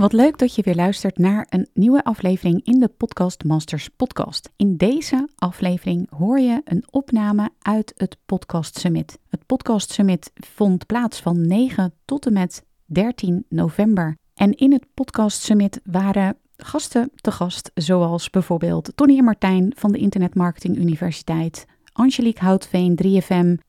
Wat leuk dat je weer luistert naar een nieuwe aflevering in de Podcast Masters podcast. In deze aflevering hoor je een opname uit het Podcast Summit. Het Podcast Summit vond plaats van 9 tot en met 13 november. En in het Podcast Summit waren gasten te gast, zoals bijvoorbeeld Tony en Martijn van de Internet Marketing Universiteit, Angelique Houtveen, 3FM,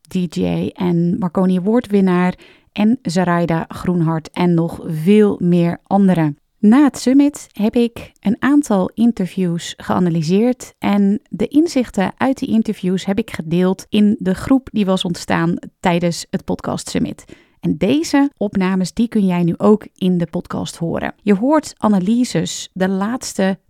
DJ en Marconi Award-winnaar en Zaraida Groenhart en nog veel meer anderen. Na het summit heb ik een aantal interviews geanalyseerd en de inzichten uit die interviews heb ik gedeeld in de groep die was ontstaan tijdens het podcast summit. En deze opnames die kun jij nu ook in de podcast horen. Je hoort analyses, de laatste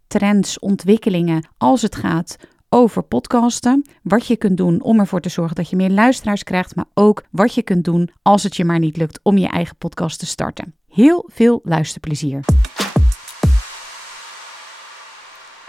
trends, ontwikkelingen als het gaat over podcasten. Wat je kunt doen om ervoor te zorgen dat je meer luisteraars krijgt, maar ook wat je kunt doen als het je maar niet lukt om je eigen podcast te starten. Heel veel luisterplezier.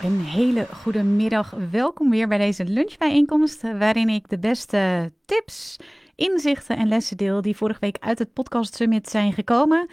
Een hele goede middag. Welkom weer bij deze lunchbijeenkomst, waarin ik de beste tips, inzichten en lessen deel die vorige week uit het Podcast Summit zijn gekomen.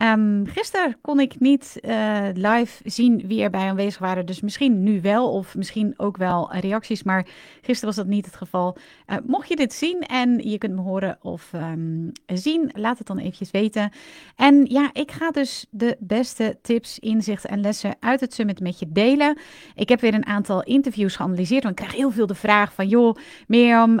Um, gisteren kon ik niet uh, live zien wie erbij aanwezig waren. Dus misschien nu wel, of misschien ook wel reacties. Maar gisteren was dat niet het geval. Uh, mocht je dit zien en je kunt me horen of um, zien, laat het dan eventjes weten. En ja, ik ga dus de beste tips, inzichten en lessen uit het summit met je delen. Ik heb weer een aantal interviews geanalyseerd. Want ik krijg heel veel de vraag van, joh, Mirjam,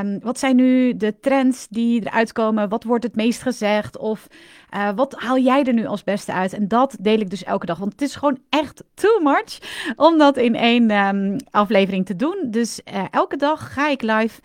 um, wat zijn nu de trends die eruit komen? Wat wordt het meest gezegd? Of uh, wat haal jij er nu als beste uit? En dat deel ik dus elke dag. Want het is gewoon echt too much om dat in één um, aflevering te doen. Dus uh, elke dag ga ik live.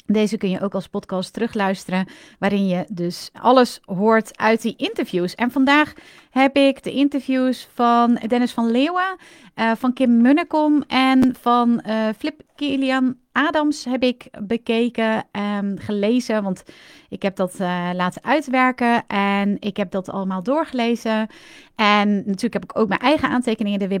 Deze kun je ook als podcast terugluisteren, waarin je dus alles hoort uit die interviews. En vandaag heb ik de interviews van Dennis van Leeuwen, uh, van Kim Munnekom en van uh, Flip Kilian Adams heb ik bekeken en gelezen, want ik heb dat uh, laten uitwerken en ik heb dat allemaal doorgelezen. En natuurlijk heb ik ook mijn eigen aantekeningen er weer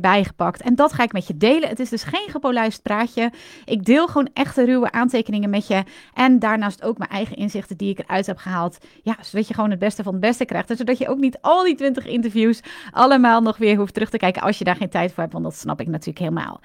bij gepakt. En dat ga ik met je delen. Het is dus geen gepolijst praatje. Ik deel gewoon echte ruwe aantekeningen met je. En daarnaast ook mijn eigen inzichten die ik eruit heb gehaald. Ja, zodat je gewoon het beste van het beste krijgt. En zodat je ook niet al die 20 interviews allemaal nog weer hoeft terug te kijken als je daar geen tijd voor hebt. Want dat snap ik natuurlijk helemaal.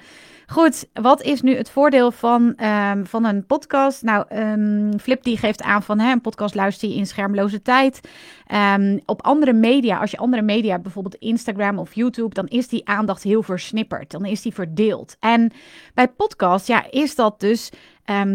Goed, wat is nu het voordeel van, um, van een podcast? Nou, um, Flip die geeft aan van hè, een podcast luister je in schermloze tijd. Um, op andere media, als je andere media, bijvoorbeeld Instagram of YouTube, dan is die aandacht heel versnipperd. Dan is die verdeeld. En bij podcast, ja, is dat dus,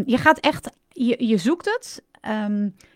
je gaat echt, je, je zoekt het.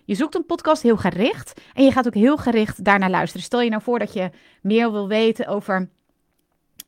Je zoekt een podcast heel gericht en je gaat ook heel gericht daarnaar luisteren. Stel je nou voor dat je meer wil weten over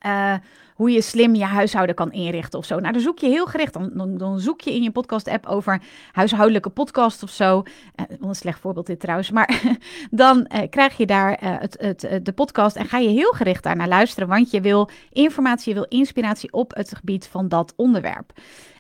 uh, hoe je slim je huishouden kan inrichten of zo. Nou, dan zoek je heel gericht. Dan, dan, zoek je in je podcast-app over huishoudelijke podcast of zo. Uh, een slecht voorbeeld dit trouwens. Maar dan uh, krijg je daar het, het, de podcast en ga je heel gericht daarnaar luisteren. Want je wil informatie, je wil inspiratie op het gebied van dat onderwerp.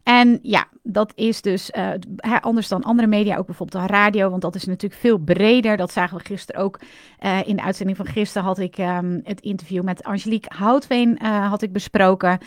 En ja, dat is dus uh, anders dan andere media, ook bijvoorbeeld de radio, want dat is natuurlijk veel breder. Dat zagen we gisteren ook uh, in de uitzending van gisteren. Had ik um, het interview met Angelique Houtveen uh, had ik besproken.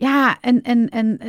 Ja, en, en, en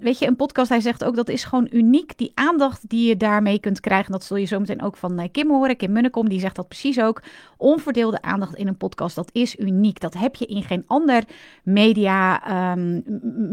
weet je, een podcast, hij zegt ook dat is gewoon uniek. Die aandacht die je daarmee kunt krijgen, dat zul je zo meteen ook van Kim horen. Kim Munnekom, die zegt dat precies ook. Onverdeelde aandacht in een podcast, dat is uniek. Dat heb je in geen ander media, um,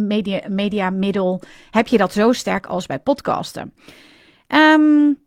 media, media middel, heb je dat zo sterk als bij podcasten. Um,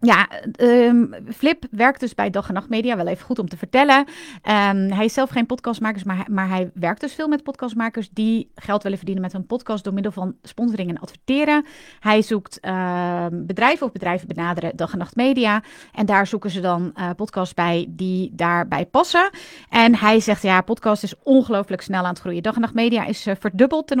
ja, um, Flip werkt dus bij Dag en Nacht Media. Wel even goed om te vertellen. Um, hij is zelf geen podcastmakers, maar, maar hij werkt dus veel met podcastmakers die geld willen verdienen met hun podcast door middel van sponsoring en adverteren. Hij zoekt uh, bedrijven of bedrijven benaderen Dag en Nacht Media. En daar zoeken ze dan uh, podcasts bij die daarbij passen. En hij zegt, ja, podcast is ongelooflijk snel aan het groeien. Dag en Nacht Media is uh, verdubbeld ten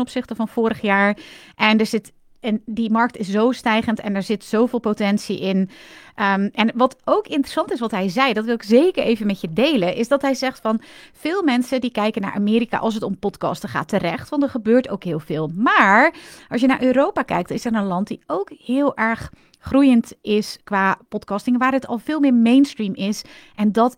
opzichte van vorig jaar. En er zit en die markt is zo stijgend en er zit zoveel potentie in. Ehm, en wat ook interessant is wat hij zei, dat wil ik zeker even met je delen, is dat hij zegt van veel mensen die kijken naar Amerika als het om podcasten gaat terecht, want er gebeurt ook heel veel. Maar als je naar Europa kijkt, is er een land die ook heel erg groeiend is qua podcasting, waar het al veel meer mainstream is. En dat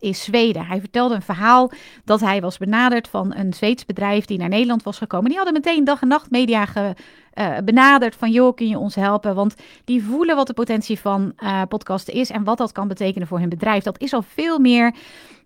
is Zweden. Hij vertelde een verhaal dat hij was benaderd van een Zweeds bedrijf die naar Nederland was gekomen. Die hadden meteen dag en nacht media ge, uh, benaderd van joh, kun je ons helpen? Want die voelen wat de potentie van uh, podcasten is en wat dat kan betekenen voor hun bedrijf. Dat is al veel meer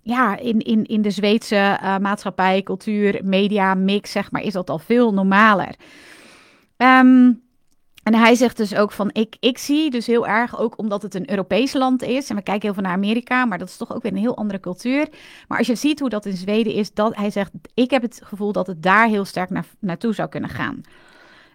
ja, in, in, in de Zweedse uh, maatschappij, cultuur, media, mix, zeg maar, is dat al veel normaler. Um, en hij zegt dus ook van, ik, ik zie dus heel erg, ook omdat het een Europees land is, en we kijken heel veel naar Amerika, maar dat is toch ook weer een heel andere cultuur. Maar als je ziet hoe dat in Zweden is, dat, hij zegt, ik heb het gevoel dat het daar heel sterk naar, naartoe zou kunnen gaan.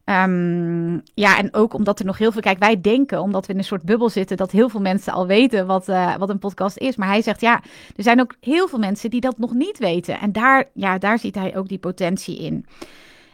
Um, ja, en ook omdat er nog heel veel. Kijk, wij denken, omdat we in een soort bubbel zitten, dat heel veel mensen al weten wat, uh, wat een podcast is. Maar hij zegt ja, er zijn ook heel veel mensen die dat nog niet weten. En daar, ja, daar ziet hij ook die potentie in.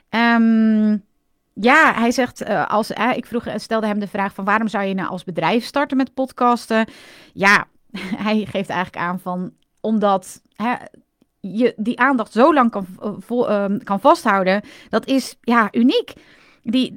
Um, ja, hij zegt, uh, als, uh, ik vroeg, stelde hem de vraag van waarom zou je nou als bedrijf starten met podcasten? Ja, hij geeft eigenlijk aan van, omdat je die aandacht zo lang kan, uh, kan vasthouden, dat is ja, uniek die,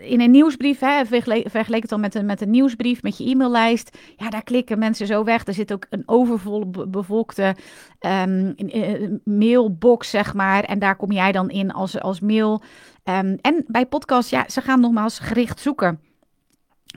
in een nieuwsbrief, hè, vergeleek het dan met een, met een nieuwsbrief, met je e-maillijst. Ja, daar klikken mensen zo weg. Er zit ook een overvolle bevolkte um, mailbox, zeg maar. En daar kom jij dan in als, als mail. Um, en bij podcast, ja, ze gaan nogmaals gericht zoeken.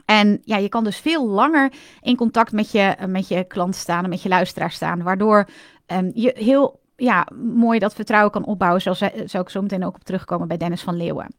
En ja, je kan dus veel langer in contact met je, met je klant staan en met je luisteraar staan. Waardoor um, je heel ja, mooi dat vertrouwen kan opbouwen. Zoals zou ik zo meteen ook op terugkomen bij Dennis van Leeuwen.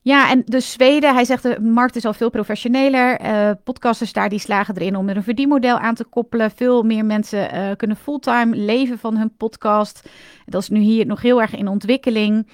Ja, en de Zweden, hij zegt de markt is al veel professioneler. Uh, podcasters daar die slagen erin om er een verdienmodel aan te koppelen. Veel meer mensen kunnen fulltime leven van hun podcast. Dat is nu hier nog heel erg in ontwikkeling.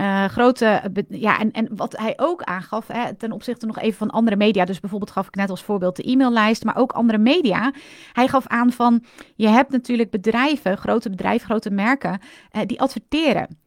Uh, grote, ja, en, en wat hij ook aangaf, hè, ten opzichte nog even van andere media, dus bijvoorbeeld gaf ik net als voorbeeld de e-maillijst, maar ook andere media. Hij gaf aan van, je hebt natuurlijk bedrijven, grote bedrijven, grote merken, uh, die adverteren.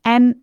En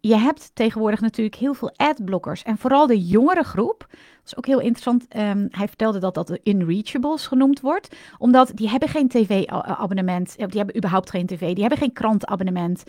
je hebt tegenwoordig natuurlijk heel veel adblockers. En vooral de jongere groep. Dat is ook heel interessant. Um, hij vertelde dat dat de unreachables genoemd wordt. Omdat die hebben geen tv-abonnement. Die hebben überhaupt geen tv. Die hebben geen krantabonnement.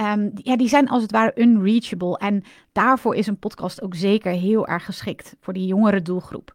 Um, ja, die zijn als het ware unreachable. En daarvoor is een podcast ook zeker heel erg geschikt. Voor die jongere doelgroep.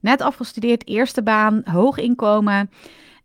Net afgestudeerd, eerste baan, hoog inkomen.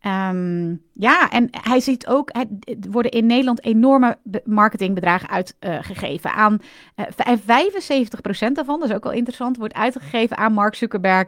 Um, ja, en hij ziet ook, er worden in Nederland enorme marketingbedragen uitgegeven aan uh, 75% daarvan, dat is ook wel interessant, wordt uitgegeven aan Mark Zuckerberg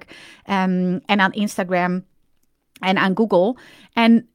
um, en aan Instagram en aan Google. En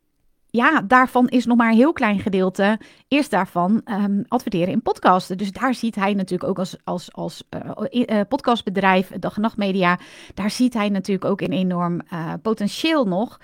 ja, daarvan is nog maar een heel klein gedeelte, is daarvan um, adverteren in podcasten. Dus daar ziet hij natuurlijk ook als, als, als uh, uh, podcastbedrijf, Dag en Nacht Media, daar ziet hij natuurlijk ook een enorm potentieel nog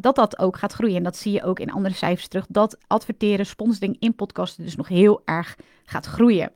dat dat ook gaat groeien. En dat zie je ook in andere cijfers terug. Dat adverteren, sponsoring in podcasten dus nog heel erg gaat groeien.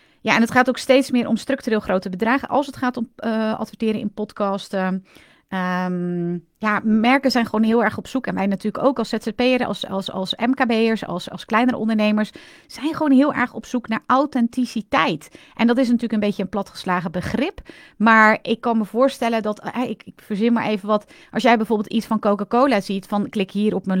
Ja, en het gaat ook steeds meer om structureel grote bedragen als het gaat om uh, adverteren in podcasten. Um, ja, merken zijn gewoon heel erg op zoek. En wij natuurlijk ook als ZZP'er, als, als, als MKB'ers, als, als kleinere ondernemers, zijn gewoon heel erg op zoek naar authenticiteit. En dat is natuurlijk een beetje een platgeslagen begrip. Maar ik kan me voorstellen dat, eh, ik, ik verzin maar even wat, als jij bijvoorbeeld iets van Coca-Cola ziet, van klik hier op mijn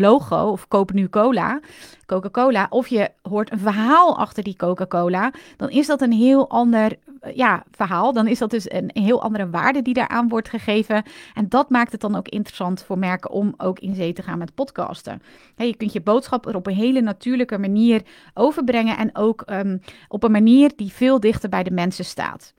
logo of koop nu cola, Coca-Cola, of je hoort een verhaal achter die Coca-Cola, dan is dat een heel ander eh, ja, verhaal. Dan is dat dus een, een heel andere waarde die daaraan wordt gegeven. En dat maakt het dan ook interessant interessant voor merken om ook in zee te gaan met podcasten. je kunt je boodschap er op een hele natuurlijke manier overbrengen en ook um, op een manier die veel dichter bij de mensen staat.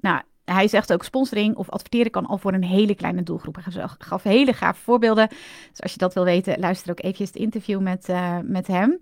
Nou, hij zegt ook sponsoring of adverteren kan al voor een hele kleine doelgroep. Hij gaf hele gaaf voorbeelden. Dus als je dat wil weten, luister ook eventjes het interview met, uh, met hem.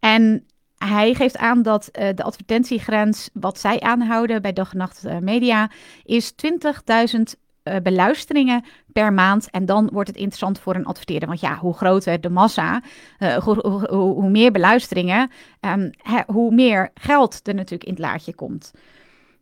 En hij geeft aan dat uh, de advertentiegrens, wat zij aanhouden bij Dag en Nacht uh, Media, is 20.000 uh, beluisteringen per maand. En dan wordt het interessant voor een adverteerder. Want ja, hoe groter de massa, uh, hoe, hoe, meer beluisteringen, um, hoe meer geld er natuurlijk in het laadje komt.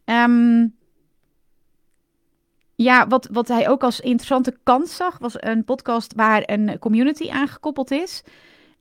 Um, ja, wat, wat hij ook als interessante kans zag, was een podcast waar een community aangekoppeld is.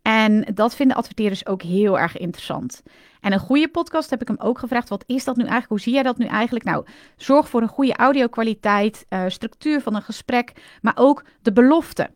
En dat vinden adverteerders ook heel erg interessant. En een goede podcast heb ik hem ook gevraagd. Wat is dat nu eigenlijk? Hoe zie jij dat nu eigenlijk? Nou, zorg voor een goede audio-kwaliteit, uh, structuur van een gesprek, maar ook de belofte.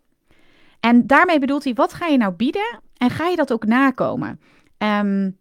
En daarmee bedoelt hij, wat ga je nou bieden en ga je dat ook nakomen? Um,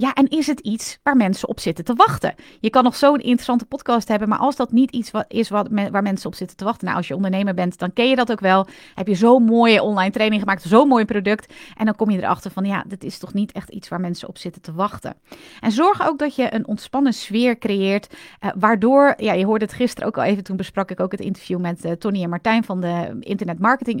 ja, en is het iets waar mensen op zitten te wachten? Je kan nog zo'n interessante podcast hebben, maar als dat niet iets wat is wat waar mensen op zitten te wachten, nou, als je ondernemer bent, dan ken je dat ook wel. Heb je zo'n mooie online training gemaakt, zo'n mooi product, en dan kom je erachter van, ja, dit is toch niet echt iets waar mensen op zitten te wachten. En zorg ook dat je een ontspannen sfeer creëert, eh, waardoor, ja, je hoorde het gisteren ook al even, toen besprak ik ook het interview met uh, Tony en Martijn van de Internet Marketing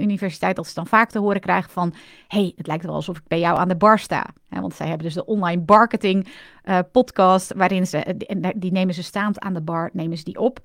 Universiteit, dat ze dan vaak te horen krijgen van, hey, het lijkt wel alsof ik bij jou aan de bar sta. Want zij hebben dus de online marketing uh, podcast, waarin ze, die nemen ze staand aan de bar, nemen ze die op.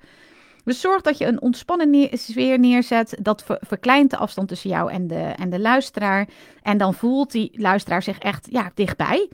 Dus zorg dat je een ontspannen sfeer neerzet. Dat verkleint de afstand tussen jou en de, en de luisteraar. En dan voelt die luisteraar zich echt ja, dichtbij.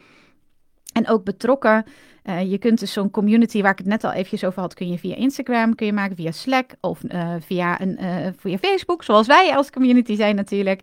En ook betrokken. Uh, je kunt dus zo'n community waar ik het net al eventjes over had, kun je via Instagram kun je maken, via Slack of via, een, via Facebook, zoals wij als community zijn natuurlijk.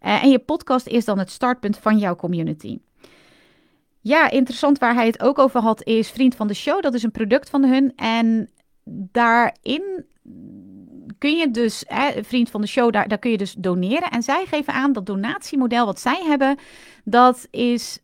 en je podcast is dan het startpunt van jouw community. Ja, interessant waar hij het ook over had is Vriend van de Show. Dat is een product van hun. En daarin kun je dus, hè, Vriend van de Show, daar, daar kun je dus doneren. En zij geven aan dat donatiemodel wat zij hebben, dat is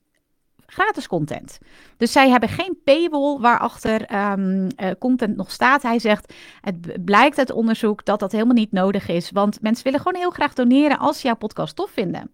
gratis content. Dus zij hebben geen paywall waarachter um, content nog staat. Hij zegt, het blijkt uit onderzoek dat dat helemaal niet nodig is. Want mensen willen gewoon heel graag doneren als ze jouw podcast tof vinden.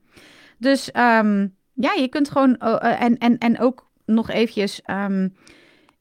Dus um, ja, je kunt gewoon. Oh, eh, en, en, en ook nog eventjes. Um,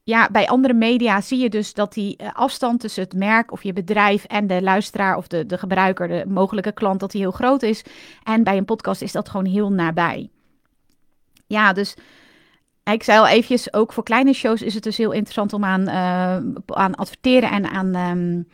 ja, bij andere media zie je dus dat die eh, afstand tussen het merk of je bedrijf en de luisteraar of de, de gebruiker, de mogelijke klant, dat die heel groot is. En bij een podcast is dat gewoon heel nabij. Ja, dus ik zei al eventjes, ook voor kleine shows is het dus heel interessant om aan, uh, aan adverteren en aan um,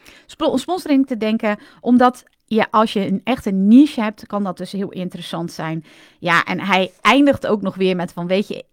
sponsoring te denken. Omdat ja, als je een echte niche hebt, kan dat dus heel interessant zijn. Ja, en hij eindigt ook nog weer met van, weet je,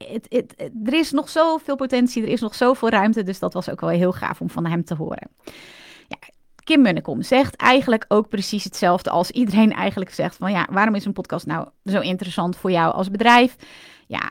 er is nog zoveel potentie, er is nog zoveel ruimte. Dus dat was ook wel heel gaaf om van hem te horen. Ja, Kim Munnekom zegt eigenlijk ook precies hetzelfde als iedereen eigenlijk zegt van, ja, waarom is een podcast nou zo interessant voor jou als bedrijf? Ja,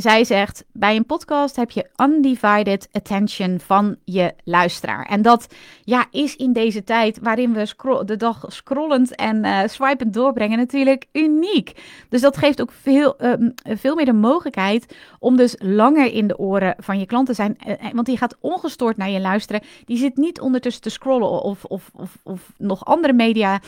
zij zegt: bij een podcast heb je undivided attention van je luisteraar. En dat ja, is in deze tijd waarin we de dag scrollend en uh, swipend doorbrengen natuurlijk uniek. Dus dat geeft ook veel, uh, veel meer de mogelijkheid om dus langer in de oren van je klant te zijn. Uh, want die gaat ongestoord naar je luisteren. Die zit niet ondertussen te scrollen of, of, of, of nog andere media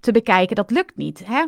te bekijken. Dat lukt niet. Hè?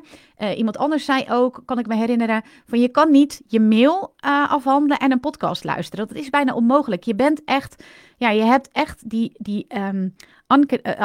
iemand anders zei ook, kan ik me herinneren, van je kan niet je mail afhandelen en een podcast luisteren. Dat is bijna onmogelijk. Je bent echt, ja, je hebt echt die, die um,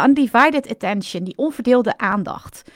undivided attention, die onverdeelde aandacht.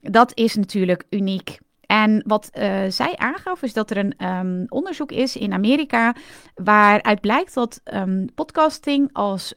Dat is natuurlijk uniek. En wat uh, zij aangaf is dat er een um, onderzoek is in Amerika waaruit blijkt dat um, podcasting als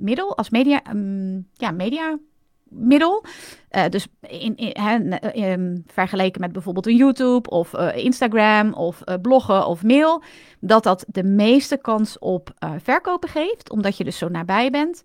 middel, als media, ja, media middel. Uh, dus in, in, ehm, vergeleken met bijvoorbeeld een YouTube of uh, Instagram of uh, bloggen of mail, dat dat de meeste kans op verkopen geeft, omdat je dus zo nabij bent.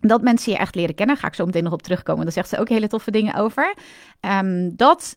Dat mensen je echt leren kennen, ga ik zo meteen nog op terugkomen. Daar zegt ze ook hele toffe dingen over. Um, dat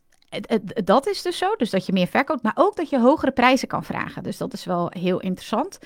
dat is dus zo, dus dat je meer verkoopt, maar ook dat je hogere prijzen kan vragen. Dus dat is wel heel interessant.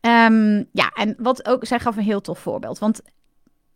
Um, ja, en wat ook, zij gaf een heel tof voorbeeld. Want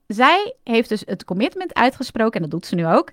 zij heeft dus het commitment uitgesproken, en dat doet ze nu ook,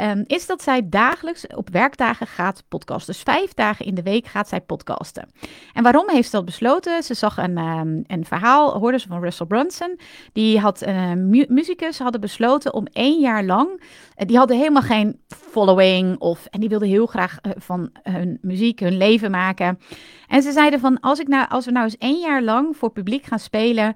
um, is dat zij dagelijks op werkdagen gaat podcasten. Dus vijf dagen in de week gaat zij podcasten. En waarom heeft ze dat besloten? Ze zag een, um, een verhaal, hoorde ze van Russell Brunson. Die had uh, mu muzikus, hadden besloten om één jaar lang, uh, die hadden helemaal geen following of, en die wilden heel graag uh, van hun muziek hun leven maken. En ze zeiden van, als, ik nou, als we nou eens één jaar lang voor publiek gaan spelen,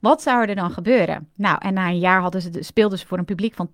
wat zou er dan gebeuren? Nou, en na een jaar hadden ze de, speelden ze voor een publiek van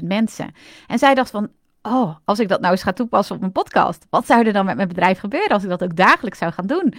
10.000 mensen. En zij dacht van, oh, als ik dat nou eens ga toepassen op mijn podcast, wat zou er dan met mijn bedrijf gebeuren als ik dat ook dagelijks zou gaan doen?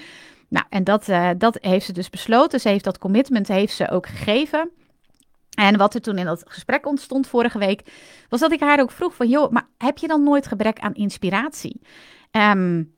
Nou, en dat, uh, dat heeft ze dus besloten. Ze heeft dat commitment heeft ze ook gegeven. En wat er toen in dat gesprek ontstond vorige week, was dat ik haar ook vroeg van, joh, maar heb je dan nooit gebrek aan inspiratie? Um,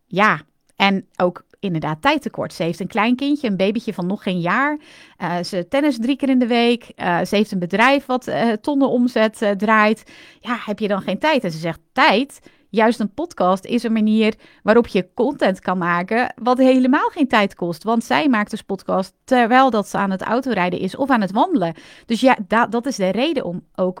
ja, en ook inderdaad tijdtekort. Ze heeft een klein kindje, een babytje van nog geen jaar. Uh, ze tennis drie keer in de week. Uh, ze heeft een bedrijf wat uh, tonnen omzet draait. Ja, heb je dan geen tijd? En ze zegt, tijd? juist een podcast is een manier waarop je content kan maken, wat helemaal geen tijd kost. Want zij maakt dus podcast terwijl dat ze aan het autorijden is of aan het wandelen. Dus ja, dat is de reden om ook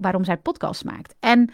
waarom zij podcast maakt. En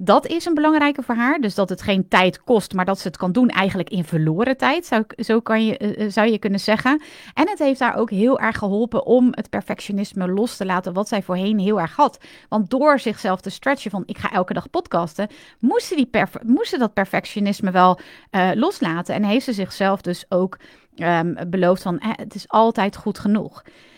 dat is een belangrijke voor haar. Dus dat het geen tijd kost, maar dat ze het kan doen eigenlijk in verloren tijd. Zou, zo kan je, eh, eh, zou je kunnen zeggen. En het heeft haar ook heel erg geholpen om het perfectionisme los te laten, wat zij voorheen heel erg had. Want door zichzelf te stretchen van ik ga elke dag podcasten, moest ze, die moest dat perfectionisme wel uh, loslaten. En heeft ze zichzelf dus ook um, beloofd van het is altijd goed genoeg.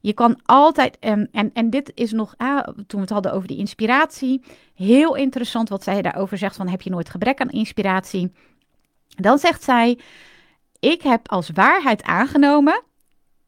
Je kan altijd, um, en, en dit is nog, ah, toen we het hadden over die inspiratie, heel interessant wat zij daarover zegt, van heb je nooit gebrek aan inspiratie? Dan zegt zij, ik heb als waarheid aangenomen,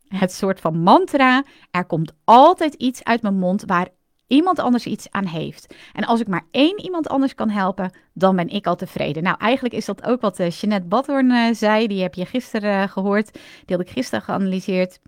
het soort van mantra, er komt altijd iets uit mijn mond waar iemand anders iets aan heeft. En als ik maar één iemand anders kan helpen, dan ben ik al tevreden. Nou, eigenlijk is dat ook wat uh, Jeanette Badhoorn uh, zei. Die heb je gisteren uh, gehoord. Die had ik gisteren geanalyseerd.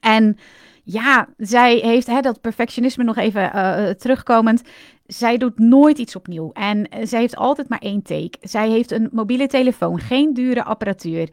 En ja, zij heeft hè, dat perfectionisme nog even uh, terugkomend. Zij doet nooit iets opnieuw. En zij heeft altijd maar één take. Zij heeft een mobiele telefoon, geen dure apparatuur.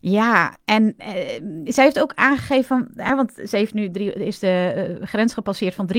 Ja, en uh, zij heeft ook aangegeven, want ze heeft nu is de grens gepasseerd van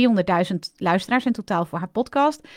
300.000 luisteraars in totaal voor haar podcast.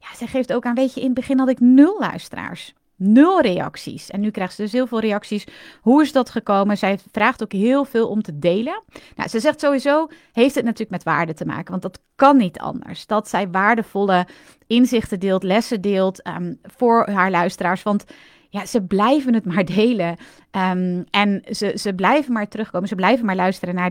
Ja, zij geeft ook aan, weet je, in het begin had ik nul luisteraars. Nul reacties. En nu krijgt ze dus heel veel reacties. Hoe is dat gekomen? Zij vraagt ook heel veel om te delen. Nou, ze zegt sowieso, heeft het natuurlijk met waarde te maken. Want dat kan niet anders. Dat zij waardevolle inzichten deelt, lessen deelt um, voor haar luisteraars. Want ja, ze blijven het maar delen. Um, en ze, ze blijven maar terugkomen. Ze blijven maar luisteren naar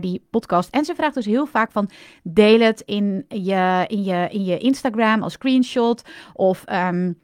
die podcast. En ze vraagt dus heel vaak van deel het in je, in je, in je Instagram als screenshot. Of um,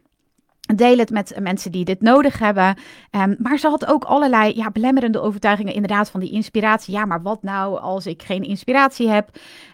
Deel het met mensen die dit nodig hebben. Um, maar ze had ook allerlei ja, belemmerende overtuigingen, inderdaad, van die inspiratie. Ja, maar wat nou als ik geen inspiratie heb?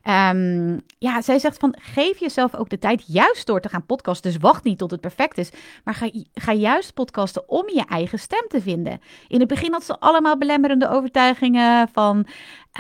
Um, ja, zij zegt van geef jezelf ook de tijd juist door te gaan podcasten. Dus wacht niet tot het perfect is. Maar ga, ga juist podcasten om je eigen stem te vinden. In het begin had ze allemaal belemmerende overtuigingen van.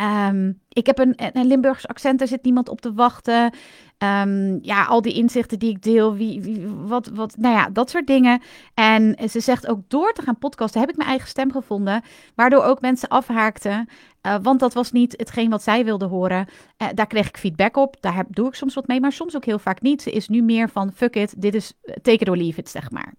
Um, ik heb een, een Limburgs accent, daar zit niemand op te wachten. Um, ja, al die inzichten die ik deel, wie, wat, wat, nou ja, dat soort dingen. En ze zegt ook door te gaan podcasten heb ik mijn eigen stem gevonden, waardoor ook mensen afhaakten. Uh, want dat was niet hetgeen wat zij wilde horen. Uh, daar kreeg ik feedback op. Daar heb, doe ik soms wat mee, maar soms ook heel vaak niet. Ze is nu meer van fuck it, dit is take it or leave it, zeg maar.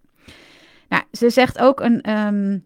Nou, ze zegt ook een. Um,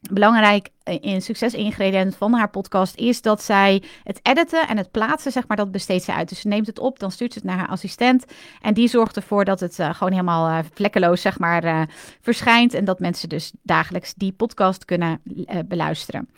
belangrijk in succesingrediënt van haar podcast is dat zij het editen en het plaatsen, zeg maar, dat besteedt ze uit. Dus ze neemt het op, dan stuurt ze het naar haar assistent en die zorgt ervoor dat het uh, gewoon helemaal uh, vlekkeloos, zeg maar, verschijnt en dat mensen dus dagelijks die podcast kunnen beluisteren.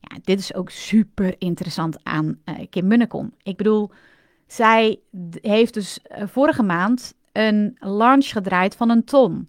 Ja, dit is ook super interessant aan Kim Munnekom. Ik bedoel, zij heeft dus vorige maand een launch gedraaid van een ton.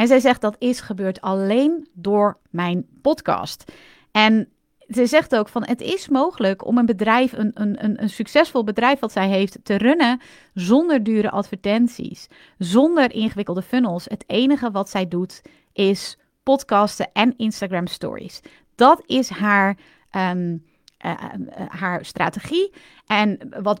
En zij zegt dat is gebeurd alleen door mijn podcast. En ze zegt ook van het is mogelijk om een bedrijf, een, een, een succesvol bedrijf wat zij heeft, te runnen zonder dure advertenties, zonder ingewikkelde funnels. Het enige wat zij doet is podcasten en Instagram stories. Dat is haar, um, uh, uh, haar strategie. En wat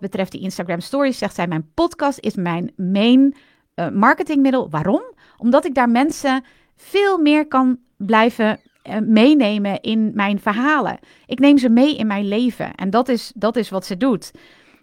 betreft die Instagram stories zegt zij: Mijn podcast is mijn main uh, marketingmiddel. Waarom? Omdat ik daar mensen veel meer kan blijven uh, meenemen in mijn verhalen. Ik neem ze mee in mijn leven. En dat is, dat is wat ze doet.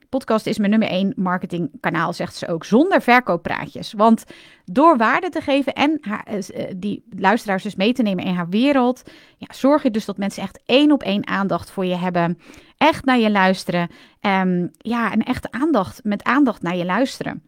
Podcast is mijn nummer één marketingkanaal, zegt ze ook, zonder verkooppraatjes. Want door waarde te geven en uh, die luisteraars dus mee te nemen in haar wereld, ja, zorg je dus dat mensen echt één op één aandacht voor je hebben. Echt naar je luisteren. Um, ja, een echte aandacht, met aandacht naar je luisteren.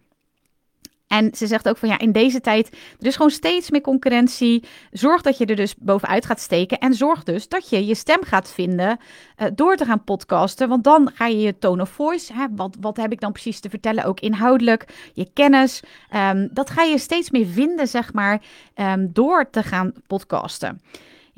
En ze zegt ook van ja, in deze tijd, er is gewoon steeds meer concurrentie. Zorg dat je er dus bovenuit gaat steken. En zorg dus dat je je stem gaat vinden uh, door te gaan podcasten. Want dan ga je je tone of voice, hè, wat, wat heb ik dan precies te vertellen, ook inhoudelijk, je kennis. Um, dat ga je steeds meer vinden, zeg maar, um, door te gaan podcasten.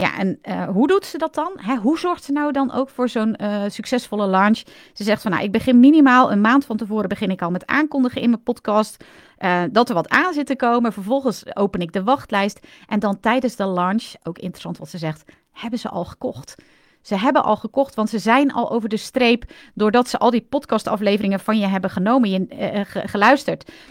Ja, en uh, hoe doet ze dat dan? Hè, hoe zorgt ze nou dan ook voor zo'n uh, succesvolle launch? Ze zegt van, nou, ik begin minimaal een maand van tevoren begin ik al met aankondigen in mijn podcast. Uh, dat er wat aan zit te komen. Vervolgens open ik de wachtlijst. En dan tijdens de launch, ook interessant wat ze zegt, hebben ze al gekocht. Ze hebben al gekocht, want ze zijn al over de streep doordat ze al die podcastafleveringen van je hebben genomen, je, uh, geluisterd.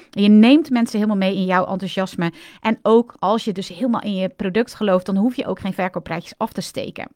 Je neemt mensen helemaal mee in jouw enthousiasme. En ook als je dus helemaal in je product gelooft, dan hoef je ook geen verkoopprijsjes af te steken.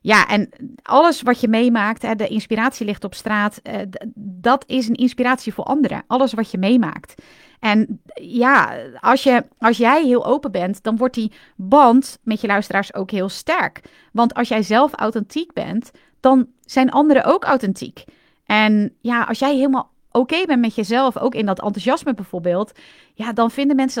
Ja, en alles wat je meemaakt, de inspiratie ligt op straat, uh, dat is een inspiratie voor anderen. Alles wat je meemaakt. En ja, als, je, als jij heel open bent, dan wordt die band met je luisteraars ook heel sterk. Want als jij zelf authentiek bent, dan zijn anderen ook authentiek. En ja, als jij helemaal oké bent met jezelf, ook in dat enthousiasme bijvoorbeeld, ja, dan vinden mensen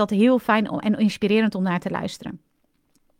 dat heel fijn en inspirerend om naar te luisteren.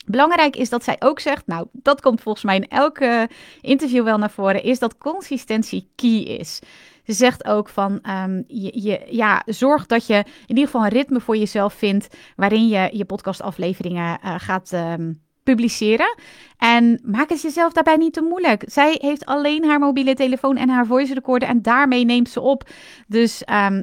Belangrijk is dat zij ook zegt, nou, dat komt volgens mij in elke interview wel naar voren, is dat consistentie key is. Ze zegt ook van, um, je, ja, zorg dat je in ieder geval een ritme voor jezelf vindt waarin je je podcastafleveringen uh, gaat um, publiceren. En maak het jezelf daarbij niet te moeilijk. Zij heeft alleen haar mobiele telefoon en haar voice recorder en daarmee neemt ze op. Dus um,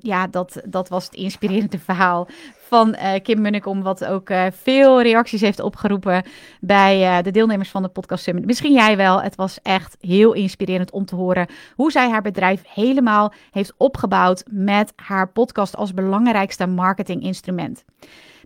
ja, dat, dat was het inspirerende verhaal van uh, Kim Munnekom, wat ook uh, veel reacties heeft opgeroepen bij uh, de deelnemers van de Podcast Summit. Misschien jij wel. Het was echt heel inspirerend om te horen hoe zij haar bedrijf helemaal heeft opgebouwd met haar podcast als belangrijkste marketinginstrument.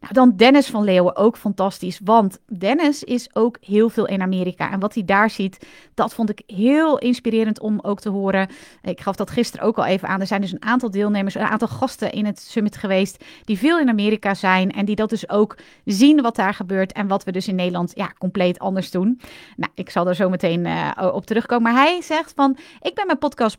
Nou, dan Dennis van Leeuwen, ook fantastisch. Want Dennis is ook heel veel in Amerika. En wat hij daar ziet, dat vond ik heel inspirerend om ook te horen. Ik gaf dat gisteren ook al even aan. Er zijn dus een aantal deelnemers, een aantal gasten in het summit geweest. die veel in Amerika zijn. En die dat dus ook zien wat daar gebeurt. En wat we dus in Nederland ja, compleet anders doen. Nou, ik zal er zo meteen uh, op terugkomen. Maar hij zegt van: Ik ben mijn podcast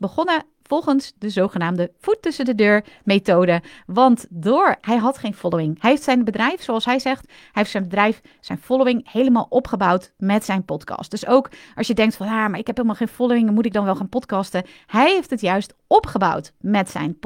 begonnen volgens de zogenaamde voet tussen de deur methode. Want door, hij had geen following. Hij heeft zijn bedrijf, zoals hij zegt, hij heeft zijn bedrijf, zijn following helemaal opgebouwd met zijn podcast. Dus ook als je denkt van, ah, maar ik heb helemaal geen following, moet ik dan wel gaan podcasten? Hij heeft het juist opgebouwd met zijn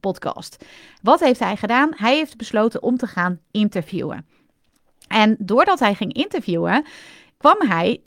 podcast. Wat heeft hij gedaan? Hij heeft besloten om te gaan interviewen. En doordat hij ging interviewen, kwam hij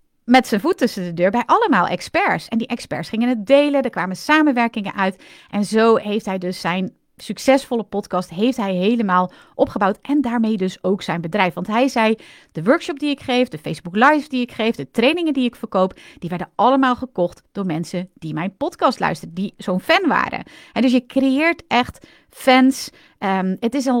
met zijn voet tussen de deur bij allemaal experts. En die experts gingen het delen, er kwamen samenwerkingen uit. En zo heeft hij dus zijn succesvolle podcast heeft hij helemaal opgebouwd en daarmee dus ook zijn bedrijf. Want hij zei, de workshop die ik geef, de Facebook Live die ik geef, de trainingen die ik verkoop, die werden allemaal gekocht door mensen die mijn podcast luisterden, die zo'n fan waren. En dus je creëert echt fans. Um, het is een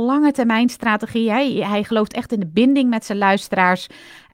lange termijn strategie. Hij, hij gelooft echt in de binding met zijn luisteraars.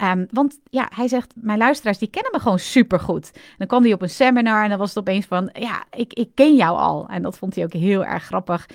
Um, want ja, hij zegt, mijn luisteraars die kennen me gewoon supergoed. Dan kwam hij op een seminar en dan was het opeens van, ja, ik, ik ken jou al. En dat vond hij ook heel erg grappig.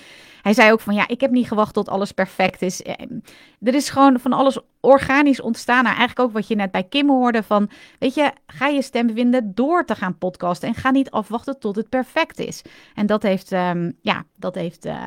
Hij zei ook van, ja, ik heb niet gewacht tot alles perfect is. Ehm, er is gewoon van alles organisch ontstaan. Nou, eigenlijk ook wat je net bij Kim hoorde van, weet je, ga je stem vinden door te gaan podcasten. En ga niet afwachten tot het perfect is. En dat heeft, um, ja, dat heeft uh,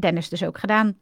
Dennis dus ook gedaan.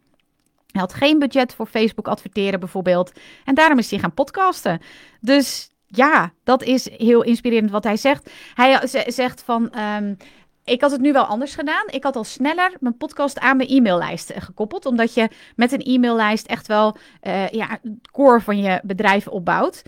Hij had geen budget voor Facebook adverteren bijvoorbeeld. En daarom is hij gaan podcasten. Dus ja, dat is heel inspirerend wat hij zegt. Hij zegt van. Um, ik had het nu wel anders gedaan. Ik had al sneller mijn podcast aan mijn e-maillijst eh, gekoppeld. Omdat je met een e-maillijst echt wel uh, ja, het core van je bedrijf opbouwt.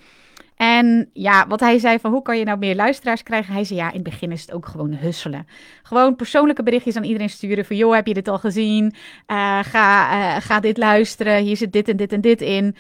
En ja, wat hij zei van hoe kan je nou meer luisteraars krijgen? Hij zei ja, in het begin is het ook gewoon husselen. Gewoon persoonlijke berichtjes aan iedereen sturen van joh, heb je dit al gezien? Uh, ga, uh, ga dit luisteren, hier zit dit en dit en dit in.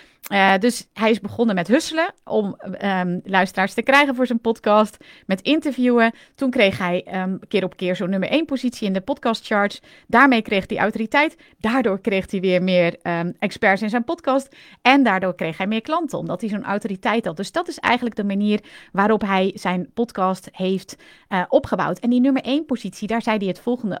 Uh, dus hij is begonnen met husselen om um, luisteraars te krijgen voor zijn podcast, met interviewen. Toen kreeg hij um, keer op keer zo'n nummer 1 positie in de podcastcharts. Daarmee kreeg hij autoriteit. Daardoor kreeg hij weer meer um, experts in zijn podcast. En daardoor kreeg hij meer klanten, omdat hij zo'n autoriteit had. Dus dat is eigenlijk de manier waarop hij zijn podcast heeft uh, opgebouwd. En die nummer 1 positie, daar zei hij het volgende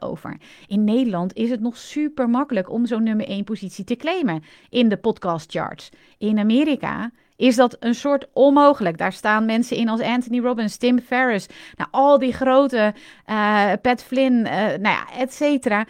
over. In Nederland is het nog super makkelijk om zo'n nummer 1 positie te claimen in de podcastcharts. In Amerika is dat een soort onmogelijk. Daar staan mensen in als Anthony Robbins, Tim Ferriss, nou, al die grote, uh, Pat Flynn, uh, nou ja, et cetera.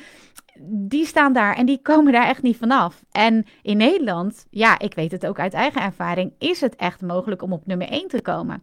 Die staan daar en die komen daar echt niet vanaf. En in Nederland, ja, ik weet het ook uit eigen ervaring, is het echt mogelijk om op nummer 1 te komen.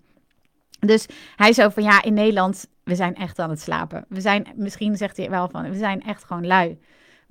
Dus hij zo van ja, in Nederland, we zijn echt aan het slapen. We zijn, misschien zegt hij wel van, we zijn echt gewoon lui.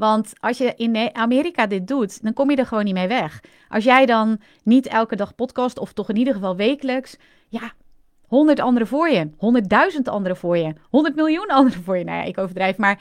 Want als je in Amerika dit doet, dan kom je er gewoon niet mee weg. Als jij dan niet elke dag podcast, of toch in ieder geval wekelijks, ja, honderd anderen voor je, honderdduizend anderen voor je, honderd miljoen anderen voor je. Nou ja, ik overdrijf, maar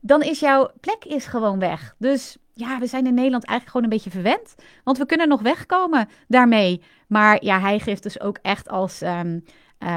dan is jouw plek is gewoon weg. Dus ja, we zijn in Nederland eigenlijk gewoon een beetje verwend. Want we kunnen nog wegkomen daarmee. Maar ja, hij geeft dus ook echt als, um,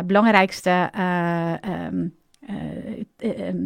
belangrijkste ehm, uh,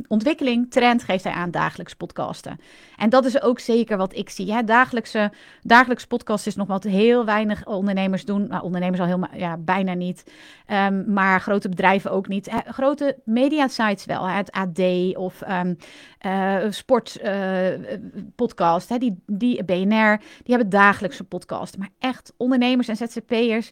ontwikkeling, trend, geeft hij aan dagelijks podcasten. En dat is ook zeker wat ik zie. Hè? Dagelijkse, dagelijks podcast is nog wat heel weinig ondernemers doen. Nou, ondernemers al helemaal, ja, bijna niet. Um, maar grote bedrijven ook niet. Hè? Grote media sites wel. Hè? Het AD of um, uh, sportpodcast. Die, die BNR, die hebben dagelijkse podcast. Maar echt ondernemers en ZZP'ers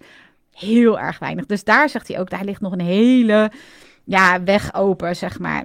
heel erg weinig. Dus daar zegt hij ook, daar ligt nog een hele ja, weg open, zeg maar.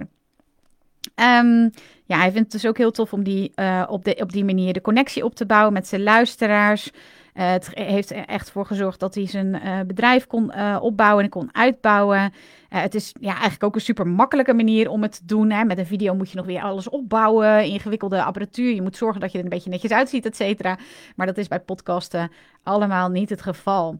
Um, ja, hij vindt het dus ook heel tof om die, uh, op, de, op die manier de connectie op te bouwen met zijn luisteraars. Uh, het heeft er echt voor gezorgd dat hij zijn uh, bedrijf kon opbouwen en kon uitbouwen. het is ja, eigenlijk ook een super makkelijke manier om het te doen. Hè. Met een video moet je nog weer alles opbouwen, ingewikkelde apparatuur. Je moet zorgen dat je er een beetje netjes uitziet, et cetera. Maar dat is bij podcasten allemaal niet het geval.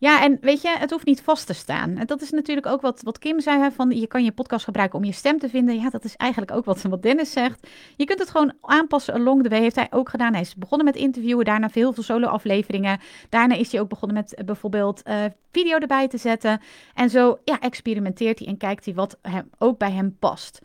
Ja, en weet je, het hoeft niet vast te staan. En dat is natuurlijk ook wat, wat Kim zei, hè, van je kan je podcast gebruiken om je stem te vinden. Ja, dat is eigenlijk ook wat, wat Dennis zegt. Je kunt het gewoon aanpassen along the way, heeft hij ook gedaan. Hij is begonnen met interviewen, daarna veel, veel solo-afleveringen. Daarna is hij ook begonnen met uh, bijvoorbeeld uh, video erbij te zetten. En zo ja, experimenteert hij en kijkt hij wat hem, ook bij hem past.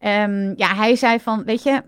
Um, ja, hij zei van, weet je,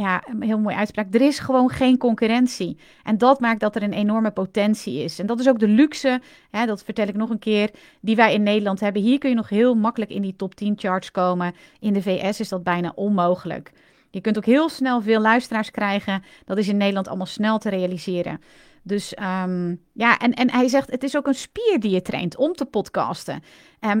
ja, een heel mooi uitspraak. Er is gewoon geen concurrentie. En dat maakt dat er een enorme potentie is. En dat is ook de luxe, hè, dat vertel ik nog een keer, die wij in Nederland hebben. Hier kun je nog heel makkelijk in die top 10 charts komen. In de VS is dat bijna onmogelijk. Je kunt ook heel snel veel luisteraars krijgen. Dat is in Nederland allemaal snel te realiseren. Dus um, ja, en, en hij zegt, het is ook een spier die je traint om te podcasten. Um,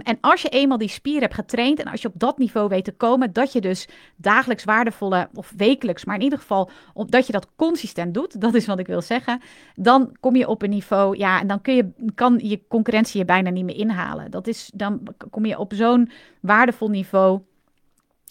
en als je eenmaal die spier hebt getraind en als je op dat niveau weet te komen, dat je dus dagelijks waardevolle, of wekelijks, maar in ieder geval, dat je dat consistent doet, dat is wat ik wil zeggen, dan kom je op een niveau, ja, en dan kun je, kan je concurrentie je bijna niet meer inhalen. Dat is, dan kom je op zo'n waardevol niveau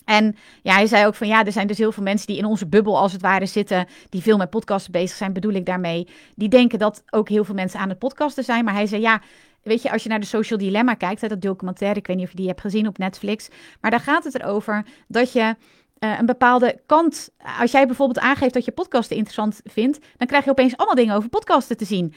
en ja, hij zei ook van ja, er zijn dus heel veel mensen die in onze bubbel als het ware zitten, die veel met podcasten bezig zijn, bedoel ik daarmee. Die denken dat ook heel veel mensen aan het podcasten zijn. Maar hij zei ja, weet je, als je naar de Social Dilemma kijkt, dat documentaire, ik weet niet of je die hebt gezien op Netflix, maar daar gaat het erover dat je uh, een bepaalde kant. Als jij bijvoorbeeld aangeeft dat je podcasten interessant vindt, dan krijg je opeens allemaal dingen over podcasten te zien.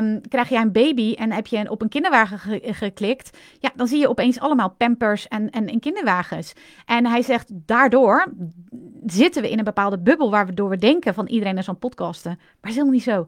Um, krijg jij een baby en heb je op een kinderwagen geklikt, ja, dan zie je opeens allemaal pampers en, en, en, kinderwagens. En hij zegt, daardoor zitten we in een bepaalde bubbel waardoor we denken van iedereen is aan podcasten. Maar is helemaal niet zo.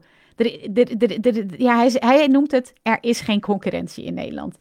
ja, hij, hij noemt het, er is geen concurrentie in Nederland.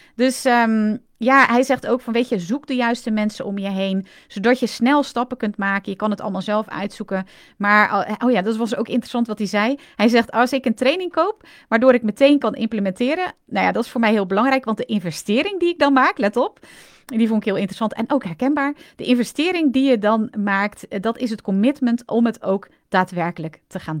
Dus um, ja, hij zegt ook van, weet je, zoek de juiste mensen om je heen, zodat je snel stappen kunt maken. Je kan het allemaal zelf uitzoeken. Maar, oh ja, dat was ook interessant wat hij zei. Hij zegt, als ik een training koop, waardoor ik meteen kan implementeren, nou ja, dat is voor mij heel belangrijk, want de investering die ik dan maak, let op, die vond ik heel interessant en ook herkenbaar. De investering die je dan maakt, dat is het commitment om het ook daadwerkelijk te gaan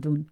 doen.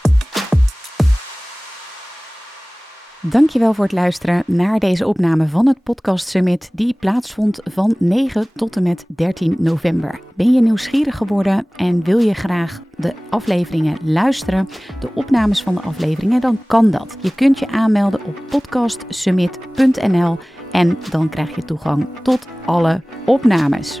Dankjewel voor het luisteren naar deze opname van het Podcast Summit die plaatsvond van 9 tot en met 13 november. Ben je nieuwsgierig geworden en wil je graag de afleveringen luisteren, de opnames van de afleveringen, dan kan dat. Je kunt je aanmelden op podcastsummit.nl en dan krijg je toegang tot alle opnames.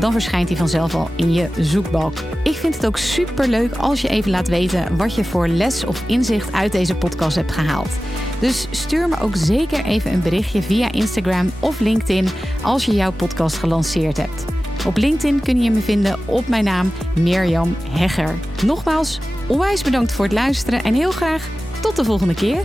dan verschijnt hij vanzelf al in je zoekbalk. Ik vind het ook super leuk als je even laat weten wat je voor les of inzicht uit deze podcast hebt gehaald. Dus stuur me ook zeker even een berichtje via Instagram of LinkedIn als je jouw podcast gelanceerd hebt. Op LinkedIn kun je me vinden op mijn naam Mirjam Hegger. Nogmaals, onwijs bedankt voor het luisteren en heel graag tot de volgende keer.